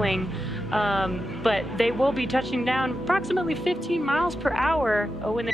traveling. Um, but they will be touching down approximately 15 miles per hour oh, when they.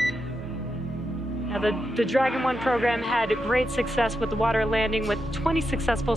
Now, the, the Dragon One program had great success with the water landing with 20 successful.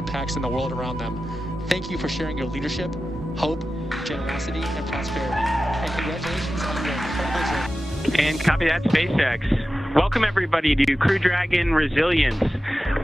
Impacts in the world around them. Thank you for sharing your leadership, hope, generosity, and prosperity. And congratulations on your incredible journey. And copy that, SpaceX. Welcome everybody to Crew Dragon Resilience.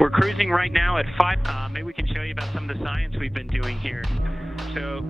We're cruising right now at five. Uh, maybe we can show you about some of the science we've been doing here. So,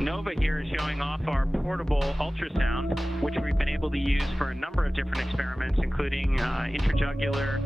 Nova here is showing off our portable ultrasound, which we've been able to use for a number of different experiments, including uh, intrajugular,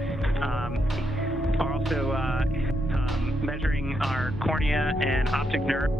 um, also uh, and optic nerve.